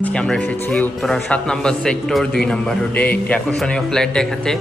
আজকে আমরা এসেছি উত্তরা সাত নম্বর সেক্টর, দুই নম্বর রোডে একটি আকর্ষণীয় ফ্ল্যাট দেখাতে।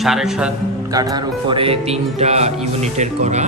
সাড়ে সাত কাঠার উপরে তিনটা ইউনিটের করা।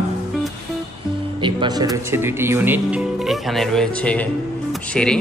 এই পাশে রয়েছে দুইটি ইউনিট, এখানে রয়েছে সিঁড়ি,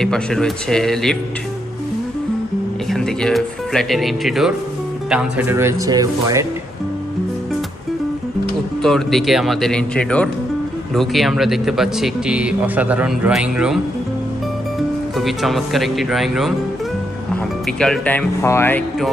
এই পাশে রয়েছে লিফট। এখান থেকে ফ্ল্যাটের এন্ট্রি ডোর ডান সাইডে রয়েছে ভয়েট উত্তর দিকে আমাদের এন্ট্রি ডোর ঢুকে আমরা দেখতে পাচ্ছি একটি অসাধারণ ড্রয়িং রুম খুবই চমৎকার একটি ড্রয়িং রুম বিকাল টাইম হয় একটু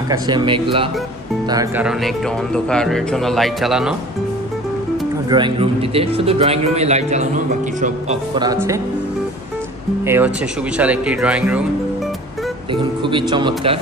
আকাশে মেঘলা, তার কারণে একটু অন্ধকারের জন্য লাইট চালানো ড্রয়িং রুমটিতে শুধু ড্রয়িং রুমে লাইট চালানো বাকি সব অফ করা আছে। এ হচ্ছে সুবিশাল একটি ড্রয়িং রুম দেখুন, খুবই চমৎকার।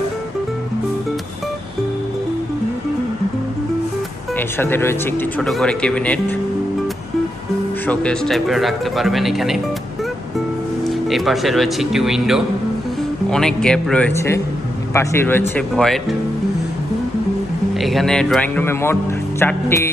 এর সাথে রয়েছে একটি ছোট করে ক্যাবিনেট শোকেস টাইপের রাখতে পারবেন এখানে। এই পাশে রয়েছে একটি উইন্ডো অনেক গ্যাপ রয়েছে, পাশেই রয়েছে ভয়েড এখানে ড্রয়িং রুমে মোট চারটি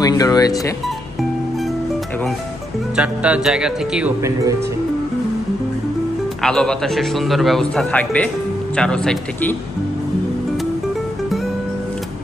উইন্ডো রয়েছে এবং চারটা জায়গা থেকেই ওপেন রয়েছে। আলো বাতাসের সুন্দর ব্যবস্থা থাকবে চারো সাইড থেকেই।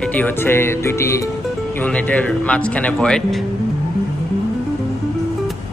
এটি হচ্ছে দুইটি ইউনিটের মাঝখানে ভয়েড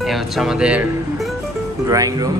এ হচ্ছে আমাদের ড্রয়িং রুম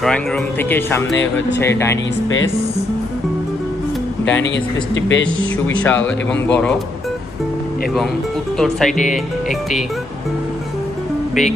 ড্রয়িং রুম থেকে সামনে হচ্ছে ডাইনিং স্পেস ডাইনিং স্পেসটি বেশ সুবিশাল এবং বড় এবং উত্তর সাইডে একটি বিগ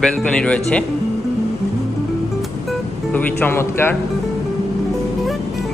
বেলকনি রয়েছে। খুবই চমৎকার।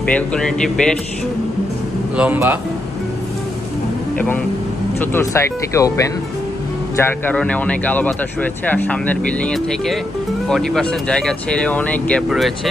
বেলকনিটি বেশ লম্বা এবং চতুর সাইড থেকে ওপেন যার কারণে অনেক আলো বাতাস রয়েছে আর সামনের বিল্ডিংয়ের থেকে ফর্টি পার্সেন্ট জায়গা ছেড়ে অনেক গ্যাপ রয়েছে।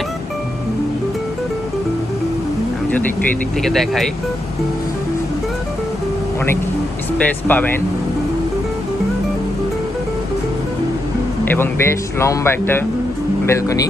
আমি যদি একটু এই দিক থেকে দেখাই, অনেক স্পেস পাবেন। এবং বেশ লম্বা একটা বেলকনি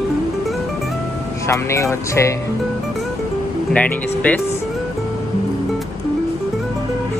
সামনে হচ্ছে ডাইনিং স্পেস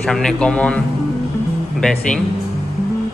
সামনে কমন বেসিং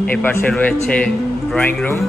এ পাশে রয়েছে ড্রয়িং রুম।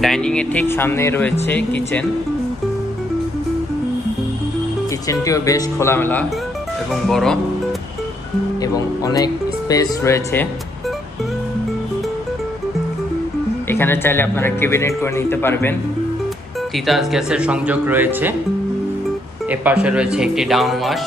ডাইনিংয়ের ঠিক সামনে রয়েছে কিচেন। কিচেনটিও বেশ খোলামেলা এবং বড় এবং অনেক স্পেস রয়েছে। এখানে চাইলে আপনারা ক্যাবিনেট করে নিতে পারবেন। তিতাস গ্যাসের সংযোগ রয়েছে। এ পাশে রয়েছে একটি ডাউন ওয়াশ।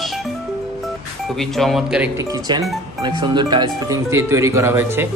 খুবই চমৎকার একটি কিচেন। অনেক সুন্দর টাইলস ফিটিংস দিয়ে তৈরি করা হয়েছে।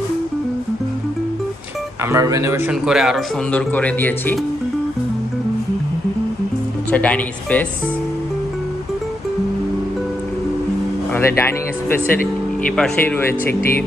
আমরা রেনোভেশন করে আরও সুন্দর করে দিয়েছি। হচ্ছে ডাইনিং স্পেস আমাদের ডাইনিং স্পেসের এ পাশেই রয়েছে একটি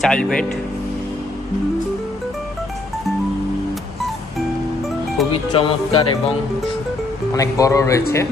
চাইল্ড বেড। খুবই চমৎকার এবং অনেক বড় রয়েছে।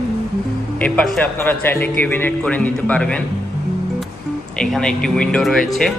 এই পাশে আপনারা চাইলে ক্যাবিনেট করে নিতে পারবেন। এখানে একটি উইন্ডো রয়েছে।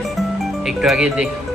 একটু আগে দেখ-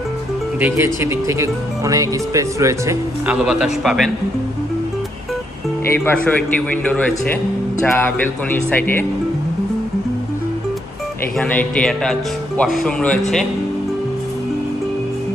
দেখিয়েছি, দিক থেকে অনেক স্পেস রয়েছে, আলো বাতাস পাবেন। এই পাশেও একটি উইন্ডো রয়েছে, যা বেলকনির সাইডে এখানে একটি অ্যাটাচ ওয়াশরুম রয়েছে।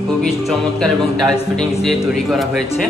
খুবই চমৎকার এবং টাইলস ফিটিংস দিয়ে তৈরি করা হয়েছে।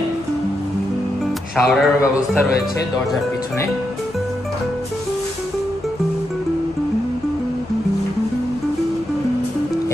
শাওয়ারের ব্যবস্থা রয়েছে দরজার পিছনে।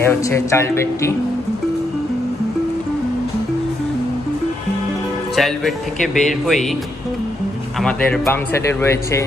এ হচ্ছে চাইল্ড বেডটি। চাইল্ড বেড থেকে বের হয়েই আমাদের বাম সাইডে রয়েছে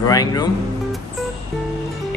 ড্রয়িং রুম।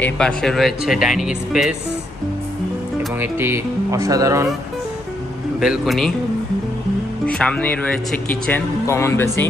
এই পাশে রয়েছে ডাইনিং স্পেস এবং একটি অসাধারণ বেলকনি। সামনে রয়েছে কিচেন, কমন বেসিং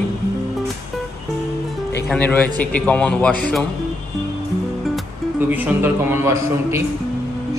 এখানে রয়েছে একটি কমন ওয়াশরুম। খুবই সুন্দর কমন ওয়াশরুমটি।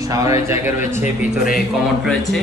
শাওয়ারের জায়গা রয়েছে, ভিতরে কমোড রয়েছে।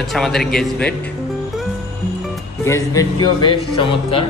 হচ্ছে আমাদের গেজ বেড গেজ বেডটিও বেশ চমৎকার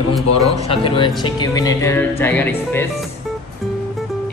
এবং বড়। সাথে রয়েছে ক্যাবিনেটের জায়গার স্পেস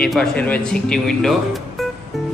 এ পাশে রয়েছে একটি উইন্ডো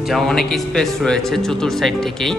যা অনেক স্পেস রয়েছে চতুর সাইড থেকেই।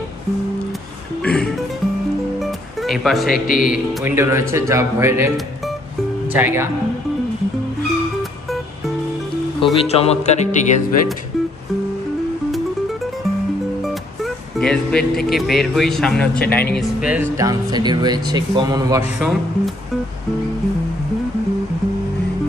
এই পাশে একটি উইন্ডো রয়েছে, যা ভয়েডের জায়গা। খুবই চমৎকার একটি গেস বেড গেস্ট বেড থেকে বের হই, সামনে হচ্ছে ডাইনিং স্পেস, ডান সাইডে রয়েছে কমন ওয়াশরুম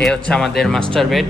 এ হচ্ছে আমাদের মাস্টার বেড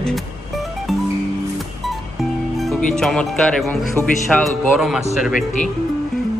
খুবই চমৎকার এবং সুবিশাল বড় মাস্টার বেডটি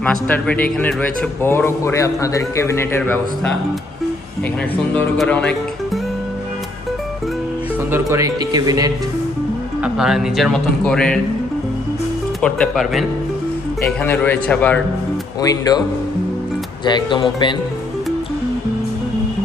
মাস্টার বেডে এখানে রয়েছে বড় করে আপনাদের ক্যাবিনেটের ব্যবস্থা। এখানে সুন্দর করে অনেক, সুন্দর করে একটি ক্যাবিনেট আপনারা নিজের মতন করে করতে পারবেন। এখানে রয়েছে আবার উইন্ডো যা একদম ওপেন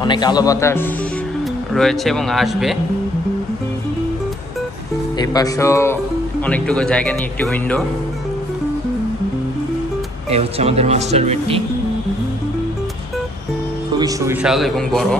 অনেক আলো বাতাস রয়েছে এবং আসবে। এই পাশেও অনেকটুকু জায়গা নিয়ে একটি উইন্ডো এই হচ্ছে আমাদের মাস্টার বেডটি খুবই সুবিশাল এবং বড়।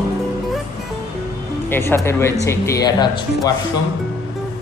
এর সাথে রয়েছে একটি অ্যাটাচ ওয়াশরুম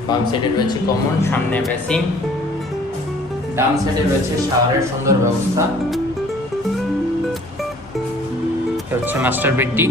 বাম সাইডে রয়েছে কমন সামনে বেসিং ডান সাইডে রয়েছে শাওয়ারের সুন্দর ব্যবস্থা। হচ্ছে মাস্টার বেডটি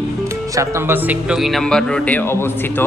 সাত নম্বর সেক্টর ই নাম্বার রোডে অবস্থিত।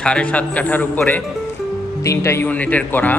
সাড়ে সাত কাঠার উপরে তিনটা ইউনিটের করা।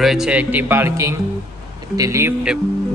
রয়েছে একটি পার্কিং, একটি লিফট।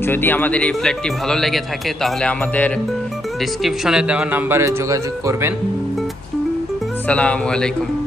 যদি আমাদের এই ফ্ল্যাটটি ভালো লেগে থাকে, তাহলে আমাদের ডিসক্রিপশনে দেওয়া নাম্বারে যোগাযোগ করবেন। সালামু আলাইকুম।